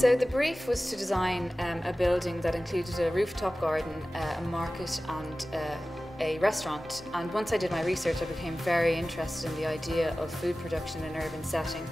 So the brief was to design um, a building that included a rooftop garden, uh, a market and uh, a restaurant. And once I did my research, I became very interested in the idea of food production in an urban setting.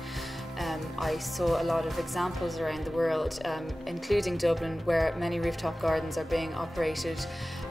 Um, I saw a lot of examples around the world, um, including Dublin, where many rooftop gardens are being operated.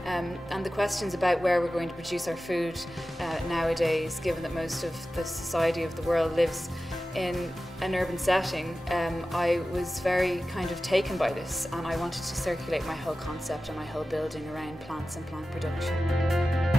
Um, and the questions about where we're going to produce our food uh, nowadays, given that most of the society of the world lives in an urban setting, um, I was very kind of taken by this and I wanted to circulate my whole concept and my whole building around plants and plant production.